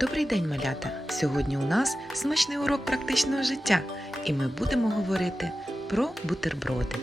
Добрий день, малята! Сьогодні у нас смачний урок практичного життя, і ми будемо говорити про бутерброди.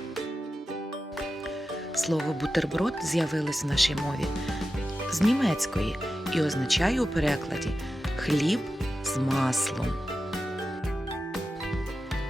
Слово бутерброд з'явилось в нашій мові з німецької і означає у перекладі хліб з маслом.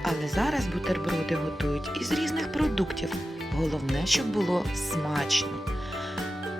Але зараз бутерброди готують із різних продуктів. Головне, щоб було смачно.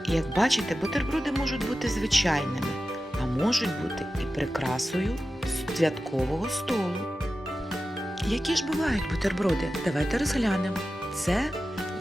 Як бачите, бутерброди можуть бути звичайними, а можуть бути і прикрасою святкового столу. Які ж бувають бутерброди? Давайте розглянемо. Це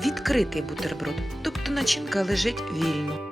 відкритий бутерброд, тобто начинка лежить вільно.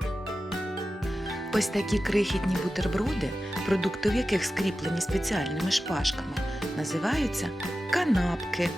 Ось такі крихітні бутерброди, продукти в яких скріплені спеціальними шпажками, називаються канапки.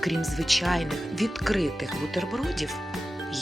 Крім звичайних відкритих бутербродів,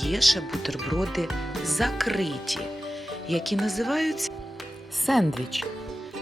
є ще бутерброди закриті, які називаються сендвіч.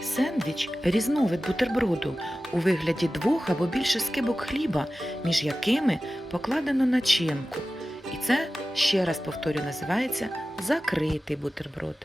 Сендвіч різновид бутерброду у вигляді двох або більше скибок хліба, між якими покладено начинку. І це, ще раз повторю, називається закритий бутерброд.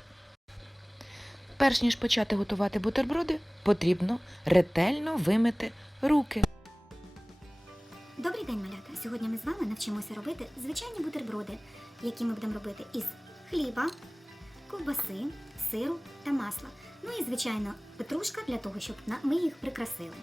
Перш ніж почати готувати бутерброди, потрібно ретельно вимити руки. Добрий день, малята! Сьогодні ми з вами навчимося робити звичайні бутерброди, які ми будемо робити із хліба, ковбаси, сиру та масла. Ну і, звичайно, петрушка для того, щоб ми їх прикрасили.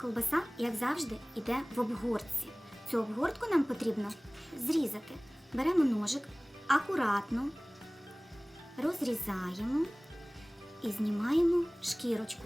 Ковбаса, як завжди, йде в обгортці. Цю обгортку нам потрібно зрізати. Беремо ножик, акуратно розрізаємо і знімаємо шкірочку.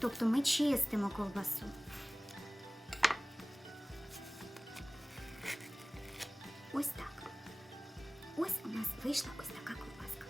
Тобто ми чистимо ковбасу. Ось так. Ось у нас вийшла ось така ковбаска.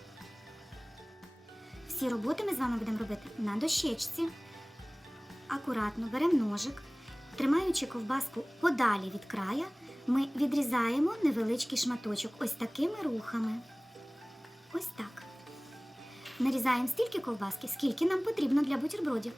Всі роботи ми з вами будемо робити на дощечці. Акуратно беремо ножик, тримаючи ковбаску подалі від края, ми відрізаємо невеличкий шматочок ось такими рухами. Ось так. Нарізаємо стільки ковбаски, скільки нам потрібно для бутербродів.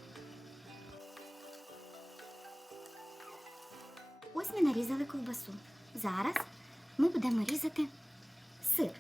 Ось ми нарізали ковбасу. Зараз ми будемо різати сир.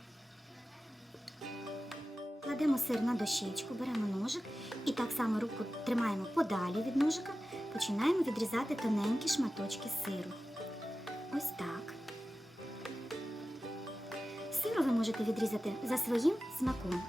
Кладемо сир на дощечку, беремо ножик і так само руку тримаємо подалі від ножика, починаємо відрізати тоненькі шматочки сиру. Ось так. Сиру ви можете відрізати за своїм смаком.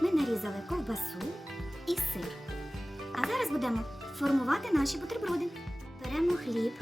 Ми нарізали ковбасу і сир. А зараз будемо формувати наші бутерброди. Беремо хліб,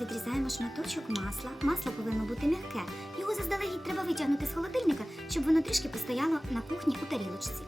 відрізаємо шматочок масла. Масло повинно бути м'яке. Його заздалегідь треба витягнути з холодильника, щоб воно трішки постояло на кухні у тарілочці.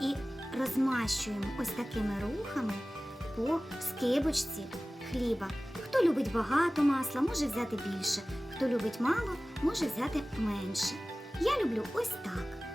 І розмащуємо ось такими рухами по скибочці хліба. Хто любить багато масла, може взяти більше. Хто любить мало, може взяти менше. Я люблю ось так.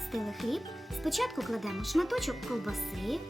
Намастили хліб. Спочатку кладемо шматочок ковбаси.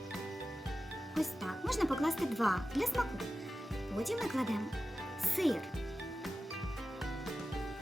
Ось так. Можна покласти два для смаку. Потім ми кладемо сир.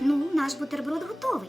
Ну, наш бутерброд готовий.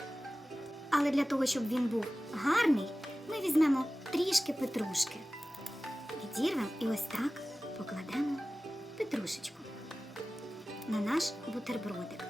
Але для того, щоб він був гарний, ми візьмемо трішки петрушки. Відірвемо і ось так покладемо петрушечку на наш бутербродик.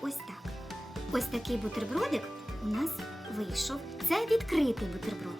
Ось так. Ось такий бутербродик у нас вийшов. Це відкритий бутерброд.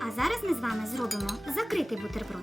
А зараз ми з вами зробимо закритий бутерброд.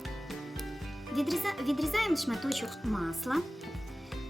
Відріза- Відрізаємо шматочок масла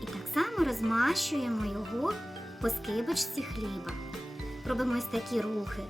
і так само розмащуємо його по скибочці хліба. Робимо ось такі рухи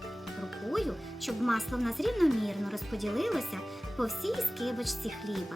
рукою, щоб масло в нас рівномірно розподілилося по всій скибочці хліба.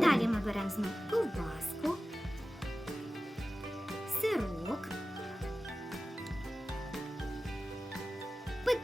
Далі ми беремо знову ковбаску,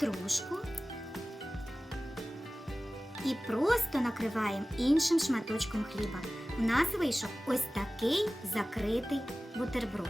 петрушку і просто накриваємо іншим шматочком хліба. У нас вийшов ось такий закритий бутерброд.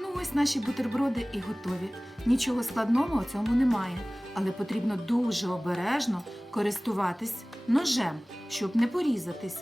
Ну ось наші бутерброди і готові. Нічого складного у цьому немає, але потрібно дуже обережно користуватись ножем, щоб не порізатись.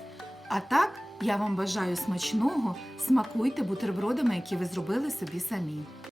А так, я вам бажаю смачного, смакуйте бутербродами, які ви зробили собі самі.